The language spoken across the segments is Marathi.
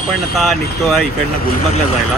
आपण आता निघतो आहे इकडनं गुलमर्गला जायला.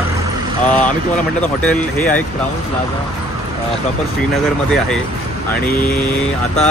आम्ही तुम्हाला म्हटलं तर हॉटेल हे आहे क्राऊन प्लाझा. प्रॉपर श्रीनगरमध्ये आहे. आणि आता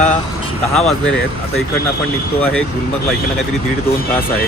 दहा वाजलेले आहेत. आता इकडनं आपण निघतो आहे गुलमर्गला. इकडनं काहीतरी दीड दोन तास आहे.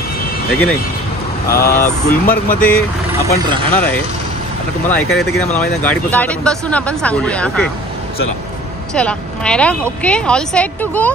है की नाही? गुलमर्गमध्ये आपण राहणार आहे. आता तुम्हाला ऐकायला येतं की नाही मला माहिती गाडी बसून गाडीत बसून आपण सांगूया. ओके. चला. चला. Myra okay. All set to go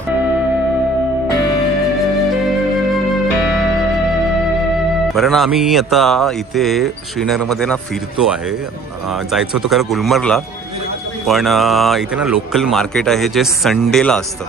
बरं ना आम्ही आता इथे श्रीनगरमध्ये ना फिरतो आहे. जायचं होतं खरं गुलमर्गला. पण इथे ना लोकल मार्केट आहे जे संडेला असतं.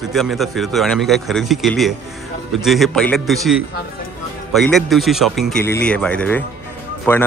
तिथे आम्ही आता फिरतोय आणि आम्ही काही खरेदी केली आहे म्हणजे हे पहिल्याच दिवशी पहिल्याच दिवशी शॉपिंग केलेली आहे बाय द वे पण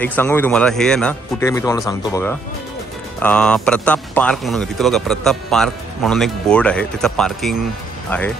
एक सांगू मी तुम्हाला. हे आहे ना कुठे आहे मी तुम्हाला सांगतो बघा. प्रताप पार्क म्हणून तिथं बघा प्रताप पार्क म्हणून एक बोर्ड आहे. तिथं पार्किंग आहे.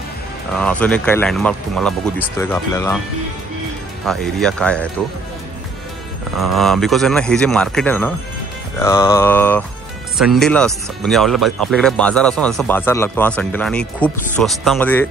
अजून एक काही लँडमार्क तुम्हाला बघू दिसतोय का आपल्याला? हा एरिया काय आहे तो? बिकॉज आहे ना हे जे मार्केट आहे ना संडेला असतं म्हणजे आपल्याला बा- आपल्याकडे बाजार असतो ना जसं बाजार लागतो हा संडेला आणि खूप स्वस्तामध्ये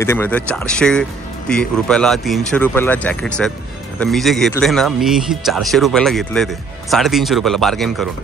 इथे मिळतं. चारशे ती रुपयाला तीनशे रुपयाला जॅकेट्स आहेत. आता मी जे घेतले ना मी ही चारशे रुपयाला घेतले ते. साडेतीनशे रुपयाला बार्गेन करून.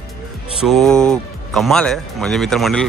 सो कमाल आहे. म्हणजे मी तर म्हणेल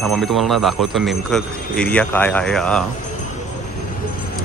थांबा मी तुम्हाला ना दाखवतो नेमकं एरिया काय आहे. हा.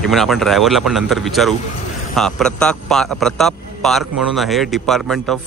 हे म्हणून आपण ड्रायव्हरला पण नंतर विचारू. हां प्रताप पा प्रताप पार्क म्हणून आहे डिपार्टमेंट ऑफ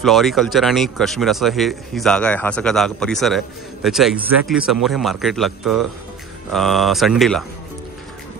फ्लॉरिकल्चर आणि काश्मीर असं हे ही जागा आहे हा सगळा जागा परिसर आहे. त्याच्या एक्झॅक्टली समोर हे मार्केट लागतं संडेला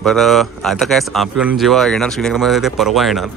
बरं आता काय आपण जेव्हा येणार श्रीनगरमध्ये ते परवा येणार.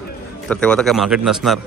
तर तेव्हा तर काय मार्केट नसणार.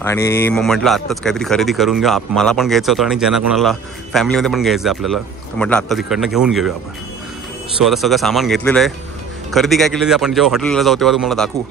आणि मग म्हटलं आत्ताच काहीतरी खरेदी करून घेऊ. आप मला पण घ्यायचं होतं आणि ज्यांना कोणाला फॅमिलीमध्ये पण घ्यायचं आहे आपल्याला. तर म्हटलं आत्ताच इकडनं घेऊन घेऊया आपण. सो आता सगळं सामान घेतलेलं आहे. खरेदी काय केली ती आपण जेव्हा हॉटेलला जाऊ तेव्हा तुम्हाला दाखवू.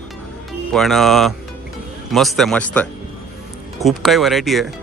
पण मस्त आहे मस्त आहे. खूप काही व्हरायटी आहे.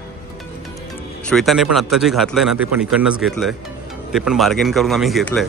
श्वेताने पण आत्ता जे घातलं आहे ना ते पण इकडनंच घेतलं आहे ते पण बार्गेन करून आम्ही घेतलं आहे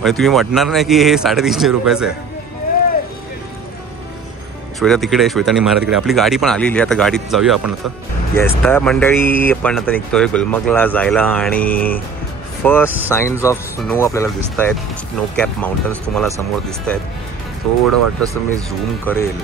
म्हणजे तुम्ही वाटणार नाही की हे साडेतीनशे रुपयाचं आहे. श्वेता तिकडे आहे श्वेतानी महाराज तिकडे. आपली गाडी पण आलेली आहे. आता गाडीत जाऊया आपण आता. येस तर मंडळी आपण आता निघतोय गुलमर्गला जायला आणि फर्स्ट साईन्स ऑफ स्नो आपल्याला दिसत आहेत स्नो कॅप माउंटन्स तुम्हाला समोर दिसत आहेत थोडं वाटतं तर मी झूम करेल.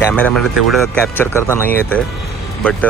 कॅमेऱ्यामध्ये तेवढं कॅप्चर करता नाही येते बट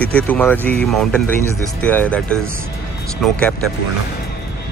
तिथे तुम्हाला जी माउंटेन रेंज दिसते आहे दॅट इज स्नो कॅप त्या पूर्ण.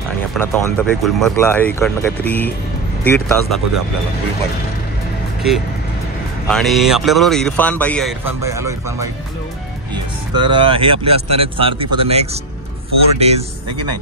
आणि आपण आता ऑन द वे गुलमर्गला आहे इकडनं काहीतरी दीड तास दाखवतो आपल्याला गुलमर्ग. ओके आणि आपल्याबरोबर इरफान भाई आहे. इरफान भाई हॅलो इरफान भाई येस तर हे आपले असणार आहेत सारथी for the next four days आहे की नाही?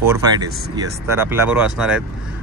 फोर फाय डेज येस तर आपल्याबरोबर असणार आहेत.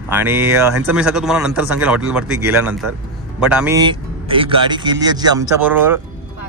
आणि ह्यांचं मी सगळं तुम्हाला नंतर सांगेल हॉटेलवरती गेल्यानंतर. बट आम्ही एक गाडी केली आहे जी आमच्याबरोबर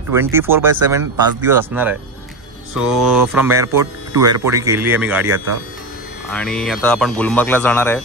ट्वेंटी फोर बाय सेवन पाच दिवस असणार आहे. So from airport to airport ही केली आहे मी गाडी आता. आणि आता आपण गुलमर्गला जाणार आहे.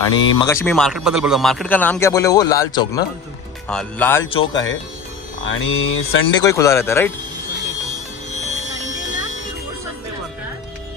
आणि मगाशी मी मार्केटबद्दल बोलतो मार्केट का नाम क्या बोले हो लाल चौक ना? हाँ लाल चौक आहे. आणि संडे कोई खुला रहता है राईट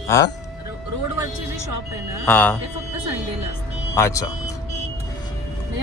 हा? रोडवरचे जे शॉप आहे ना हा. ते फक्त संडेला असतात अच्छा.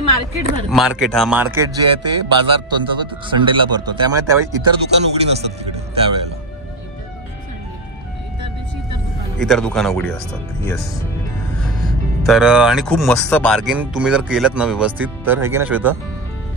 मार्केट मार्केट हा मार्केट जे आहे ते बाजार त्यांचा तो संडेला भरतो. त्यामुळे त्यावेळी इतर दुकान उघडी नसतात तिकडे त्यावेळेला. इतर दुकान उघडी. असतात येस तर आणि खूप मस्त बार्गेन तुम्ही जर केलं ना व्यवस्थित तर हे की ना श्वेता?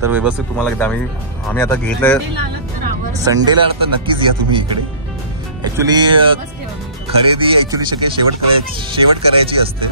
तर व्यवस्थित तुम्हाला एकदा आम्ही आम्ही आता घेतलं संडेला तर नक्कीच या तुम्ही इकडे. ॲक्च्युली खरेदी ॲक्च्युली शक्य शेवट करायची शेवट करायची असते.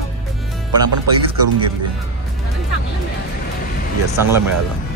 पण आपण पहिलीच करून घेतली. कारण चांगलं मिळालं. येस चांगलं मिळालं.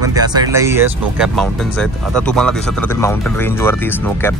पण त्या साईडलाही आहे स्नो कॅप माउंटन्स आहेत. आता तुम्हाला दिसत राहतील माउंटन रेंजवरती स्नो कॅप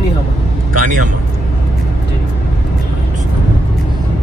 कानी हम कानी हमा जी.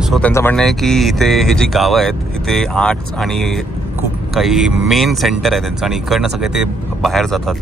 सो त्यांचं म्हणणं आहे की इथे हे जी गावं आहेत इथे आर्ट्स आणि खूप काही मेन सेंटर आहे त्यांचं. आणि इकडनं सगळे ते बाहेर जातात.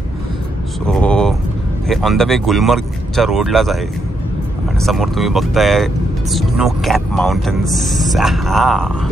सो हे ऑन द वे गुलमर्गच्या रोडलाच आहे. आणि समोर तुम्ही बघताय स्नो कॅप माउंटन्स हा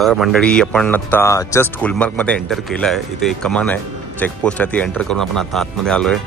तर मंडळी आपण आता जस्ट गुलमर्गमध्ये एंटर केलं आहे इथे एक कमान आहे. चेकपोस्ट आहे ती एंटर करून आपण आता आतमध्ये आलो आहे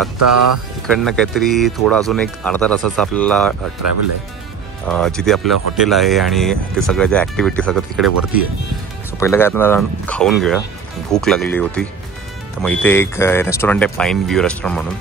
आता इकडनं काहीतरी थोडं अजून एक अर्धा तासाचा आपल्याला ट्रॅव्हल आहे. जिथे आपलं हॉटेल आहे आणि ते सगळ्या ज्या ॲक्टिव्हिटी सगळं तिकडे वरती आहे. सो पहिलं काय आता खाऊन घेऊया. भूक लागलेली होती. तर मग इथे एक रेस्टॉरंट आहे पाईन व्ह्यू रेस्टॉरंट म्हणून.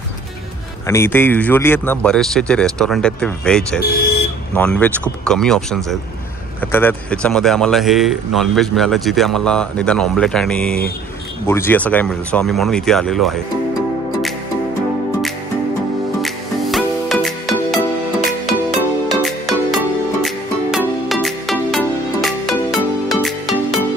आणि इथे युजली आहेत ना बरेचसे जे रेस्टॉरंट आहेत ते व्हेज आहेत. नॉनव्हेज खूप कमी ऑप्शन्स आहेत. त्यातल्या त्यात ह्याच्यामध्ये आम्हाला हे नॉनव्हेज मिळालं जिथे आम्हाला निदान ऑमलेट आणि बुर्जी असं काय मिळेल. सो आम्ही म्हणून इथे आलेलो आहे.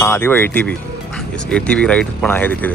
हा आधी A T V A T V ride पण आहे तिथे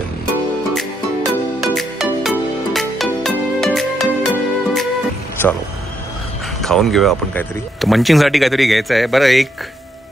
चलो. खाऊन घेऊया आपण काहीतरी. तर मंचिंगसाठी काहीतरी घ्यायचं आहे. बरं एक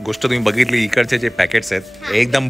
गोष्ट तुम्ही बघितली इकडचे जे पॅकेट्स आहेत एकदम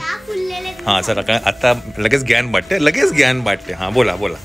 हां सर आता आता लगेच ज्ञान वाटते लगेच ज्ञान वाटते हां बोला बोला.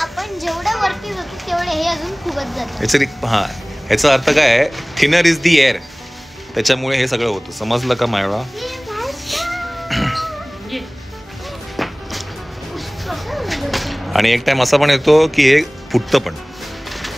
आपण जेवढं वरती जातो तेवढे हे अजून फुगत जातं. याचं रि- हां ह्याचा अर्थ काय आहे? थिनर इज दी एअर त्याच्यामुळे हे सगळं होतं. समजलं का मायळा आणि एक टाइम असा पण येतो की हे फुटतं पण.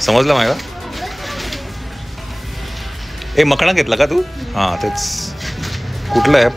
समजलं मायळा ए मकणा घेतला का तू? हां तेच. कुठलं आहे?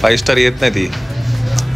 फाईव्ह स्टार येत नाही ती.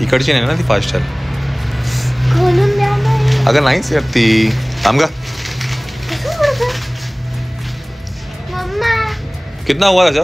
इकडची नाही ना ती फाईव्ह स्टार अगं नाहीच यार ती. थांब का कितना हुआ राजा?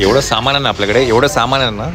एवढं सामान आहे ना आपल्याकडे एवढं सामान आहे ना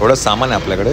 एवढं सामान आहे आपल्याकडे.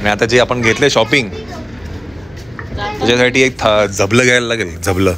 आणि आता जे आपण घेतले शॉपिंग त्याच्यासाठी एक था- झबलं घ्यायला लागेल झबलं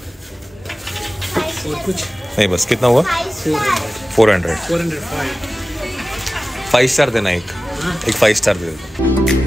नाही बस कितना हुआ? फोर हंड्रेड फाईव्ह स्टार दे ना एक. एक फाईव्ह स्टार दे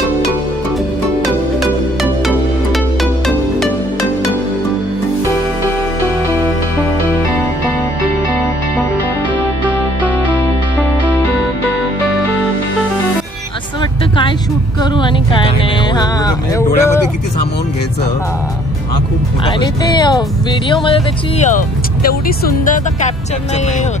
तेवढी सुंदरता कॅप्चर नाही होत,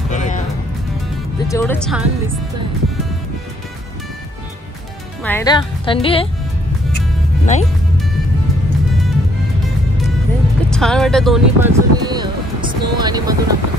ते जेवढं छान दिसतंय. मायडा थंडी आहे? नाही? छान वाटतं दोन्ही बाजूनी स्नो आणि मधून आपण.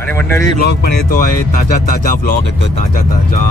आणि मंडळी ब्लॉग पण येतो आहे. ताजा ताजा ब्लॉग येतोय. ताजा ताजा.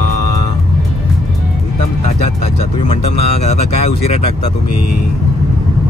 एकदम ताजा ताजा तुम्ही म्हणता ना आता काय उशिरा टाकता तुम्ही?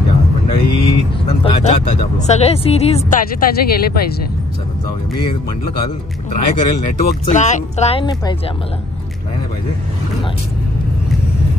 या, मंडळी एकदम ताजा ताजा ब्लॉग सगळे सिरीज ताजे ताजे गेले पाहिजे. चला जाऊया मी म्हंटल काल ट्राय करेल नेटवर्कचं ट्राय ट्राय नाही पाहिजे आम्हाला. नाही नाही पाहिजे?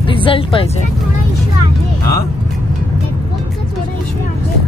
रिझल्ट पाहिजे. थोडा इश्यू आहे. हा? नेटवर्कचा थोडा इश्यू आहे.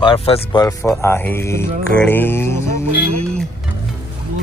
बर्फच बर्फ आहे इकडे.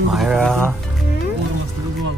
मायरा.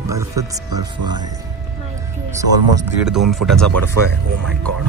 बर्फच बर्फ आहे. सो ऑलमोस्ट दीड दोन फुटाचा बर्फ आहे. ओ माय गॉड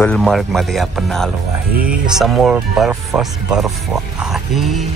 आणि गुलमर्गमध्ये आपण आलो आहे. समोर बर्फच बर्फ आहे.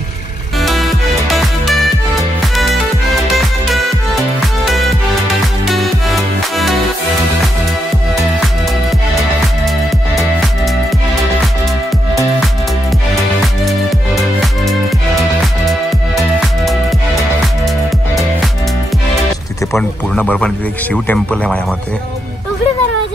तिथे पण पूर्ण बर्फ आणि तिथे एक शिव टेम्पल आहे माझ्या मते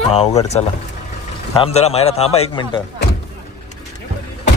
अवघड चला. थांब जरा मायरा थांबा एक मिनिट.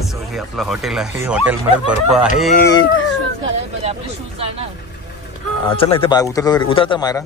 सो हे आपलं हॉटेल आहे. हॉटेलमध्ये बर्फ आहे. चल ना इथे बाय उतरतो घरी उतरता मायरा.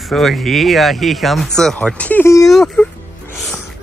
सो हे आहे आमचं हॉटेल.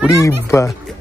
उडी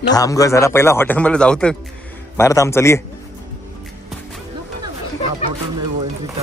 थांब ग जरा पहिला हॉटेलमध्ये जाऊ तर. मारा थांब चलिये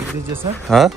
हाँ?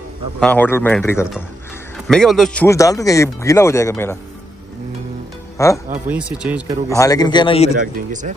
हाँ होटल में एंट्री करता हूँ। मैं क्या बोलता हूँ शूज़ डाल दूँ क्या? ये गीला हो जाएगा मेरा। हाँ? आप वहीं से चेंज करोगे हाँ, लेकिन क्या ना ये- रख देंगे सर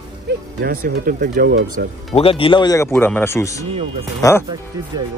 यहाँ से होटल तक जाओ आप सर वो क्या गीला हो जाएगा पूरा मेरा शूज़ नहीं होगा सर हाँ? होटल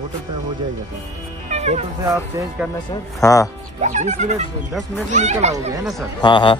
होटल तक हो जाएगा। होटल से आप चेंज करना सर हाँ। बीस मिनट दस मिनट में निकल आओगे है ना सर हाँ हाँ।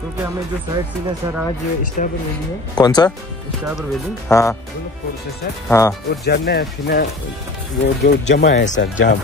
क्योंकि हमें जो साइड सीन है सर आज स्टाबर वैली है। कौन सा? स्टाबर वैली हाँ। है सर हाँ। और झरना है फिना वो जो जमा है सर जहाँ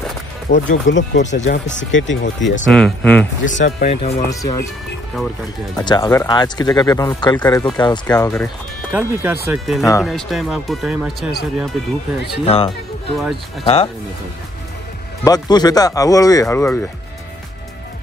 और जो गुलफ कोर्स है जहाँ पे स्केटिंग होती है सर हम्म हम्म। ये सब पॉइंट हम वहाँ से आज कवर करके आ अच्छा अगर आज की जगह पे अपन कल करें तो क्या क्या हो करें? कल भी कर सकते हैं हाँ। लेकिन इस टाइम आपको टाइम अच्छा है सर यहाँ पे धूप है अच्छी हाँ तो आज अच्छा हाँ? है तू श्वेता हळूहळू ये हळूहळू ये।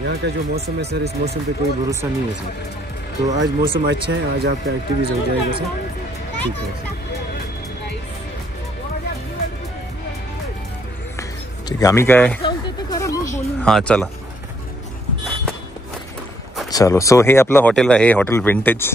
यहाँ का जो मौसम है सर इस मौसम पे कोई भरोसा नहीं है सर। तो आज मौसम अच्छा है आज आपका एक्टिविज हो जाएगा सर। ठीक है सर। ठीक आहे आम्ही काय? हां चला। चलो सो हे आपलं हॉटेल आहे हॉटेल विंटेज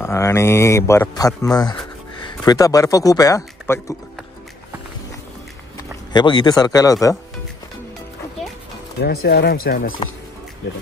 आणि बर्फातनं श्वेता बर्फ खूप आहे तू हे बघ इथे सरकायला होतं. यहाँ से आराम से आना बेटा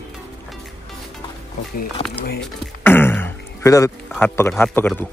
ओके श्वेता हात पकड हात पकड तू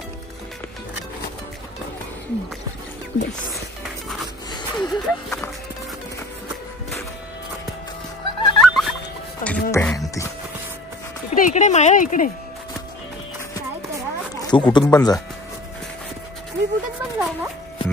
इकडे इकडे मायरा इकडे. काय करा काय तू कुठून पण जा.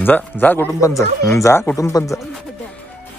जा जा कुठून पण जा. जा कुठून पण जा.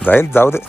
जाईल जाऊ दे.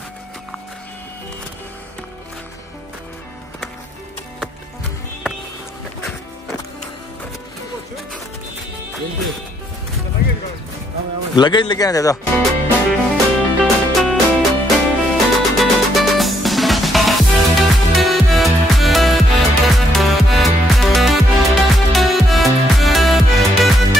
लगेच लेके आ जा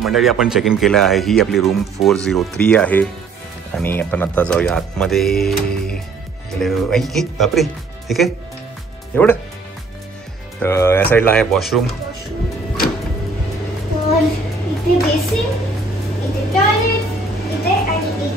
मंडळी, आपण चेक इन केलं आहे. ही आपली रूम फोर झिरो थ्री आहे. आणि आपण आता जाऊया आतमध्ये. बापरे. हे काय एवढं? तर या साईडला आहे वॉशरूम तर इथे बेसिन इथे टॉयलेट इथे आणि इथे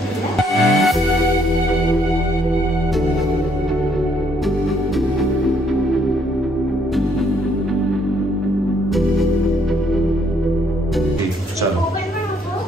चलो। ओपन पण होतो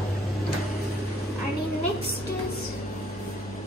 आणि नेक्स्ट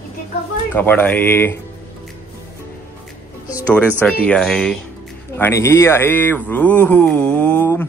इथे कबड कपाट आहे। स्टोरेजसाठी आहे। आणि ही आहे रूम आणि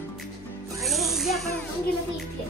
जे आपण उठून गेलो ते इथे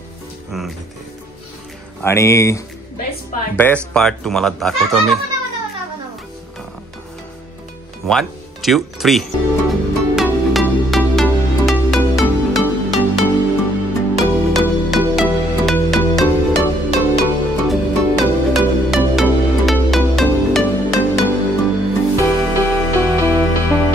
आणि बेस्ट पार्ट बेस्ट पार्ट तुम्हाला दाखवतो मी. वन टू थ्री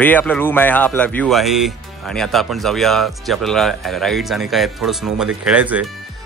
हे आपला रूम आहे हा आपला व्ह्यू आहे. आणि आता आपण जाऊया जे आपल्याला राईड्स आणि काय थोडं स्नोमध्ये खेळायचं आहे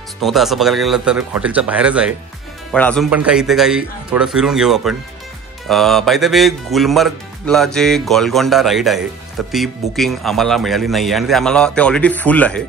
स्नो तर असं बघायला गेलं तर हॉटेलच्या बाहेरच आहे. पण अजून पण काही इथे काही थोडं फिरून घेऊ आपण. बाय द वे गुलमर्गला जे गोलगोंडा राईड आहे तर ती बुकिंग आम्हाला मिळाली नाही आहे आणि ते आम्हाला ते ऑलरेडी फुल आहे.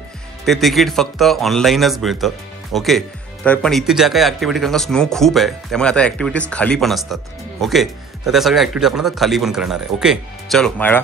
ते तिकीट फक्त ऑनलाईनच मिळतं. ओके तर पण इथे ज्या काही ॲक्टिव्हिटी कारण स्नो खूप आहे. त्यामुळे आता ॲक्टिव्हिटीज खाली पण असतात. ओके तर त्या सगळ्या ॲक्टिव्हिटी आपण आता खाली पण करणार आहे. ओके चलो मायळा.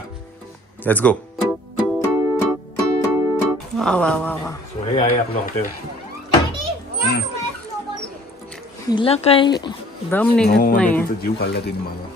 लेट्स गो वा वा वा वा. सो हे आहे आपलं हॉटेल हिला काही दम निघत नाही जीव काढला तिने मला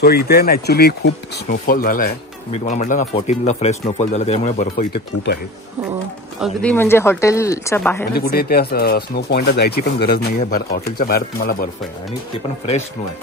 सो इथे ना ऍक्च्युली खूप स्नोफॉल झाला आहे मी तुम्हाला म्हटलं ना फोर्टीनला फ्रेश स्नोफॉल झाला त्यामुळे बर्फ इथे खूप आहे. हो अगदी म्हणजे हॉटेलच्या बाहेर म्हणजे कुठे त्या स्नो पॉइंटला जायची पण गरज नाही आहे हॉटेलच्या बाहेर तुम्हाला बर्फ आहे. आणि ते पण फ्रेश स्नो आहे.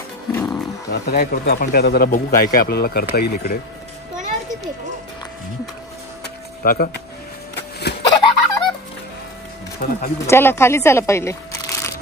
तर आता काय करतो आपण ते आता जरा बघू काय काय आपल्याला करता येईल इकडे. टाका. चला खाली चला पहिले.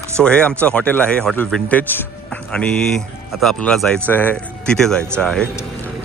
सो हे आमचं हॉटेल आहे हॉटेल विंटेज आणि आता आपल्याला जायचं आहे तिथे जायचं आहे.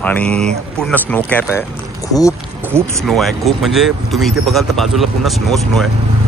आणि पूर्ण स्नो कॅप आहे. खूप खूप स्नो आहे. खूप म्हणजे तुम्ही इथे बघाल तर बाजूला पूर्ण स्नो स्नो आहे.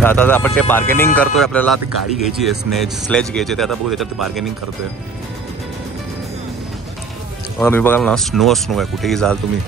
तर आता जर आपण ते बार्गेनिंग करतोय आपल्याला ती गाडी घ्यायची आहे स्नेच स्लेज घ्यायची आहे, ते आता बघू त्याच्यात बार्गेनिंग करतोय. मी बघाल ना स्नो स्नो आहे. कुठेही जाल तुम्ही.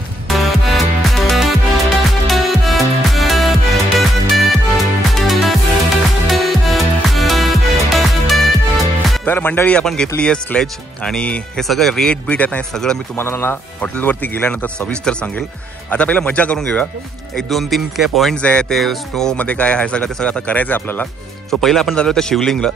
तर मंडळी आपण घेतली आहे स्लेज आणि हे सगळं रेट बीट आहे ना हे सगळं मी तुम्हाला ना हॉटेलवरती गेल्यानंतर सविस्तर सांगेल. आता पहिला मजा करून घेऊया. एक दोन तीन काय पॉईंट्स आहे ते स्नो मध्ये काय आहे सगळं ते सगळं आता करायचं आहे आपल्याला. सो पहिलं आपण झालो होतं शिवलिंगला.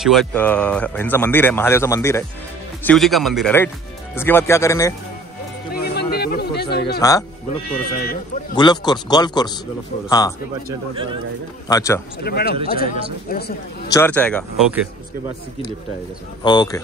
शिव ह्यांचं मंदिर आहे महादेवचं मंदिर आहे. शिवजी का मंदिर आहे राईट इसके बाद क्या करेंगे? आएगा सर हाँ? गुलाब कोर्स आएगा। Golf course golf course. गुलाब कोर्स। हाँ। उसके बाद चिल्ड्रन पार्क आएगा अच्छा। चर्च आएगा सर। चर्च आएगा ओके। उसके बाद सिटी लिफ्ट आएगा सर। ओके।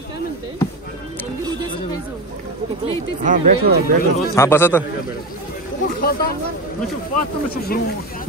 हाँ बैठो आप बैठो। हाँ बस आता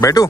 बैठू?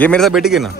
ये मेरे साथ बेटी के ना?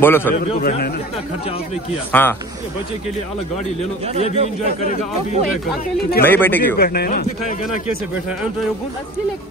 बोलो सर। है इतना खर्चा आपने किया। हाँ। बच्चे के लिए अलग गाड़ी ले लो ये भी एंजॉय करेगा आप भी एंजॉय करो। नहीं बैठेगी वो। बैठना ना दिखाएगा ना कैसे बैठा है।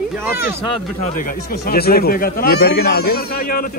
ये आपके साथ बिठा देगा इसको साथ ये बैठ के ना आगे,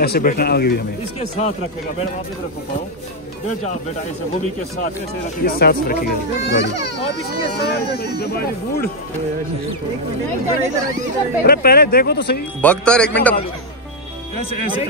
ऐसे बैठना आगे भी हमें। इसके साथ रखेगा मैडम आप इधर रखो पाओ। बैठ जाओ बेटा के साथ कैसे रखेगा? साथ रखेगा गाड़ी। अरे पहले देखो तो सही। बघ तर एक मिनिट। ऐसे ऐसे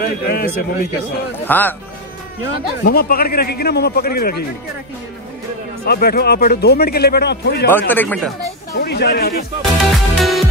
ऐसे मम्मी के साथ। हाँ। मम्मा पकड़ के रखेगी ना मम्मा पकड़ के रखेगी। आप बैठो आप बैठो दो मिनट के लिए बैठो आप थोड़ी जाओ। एक मिनट। थोड़ी जा रहे हैं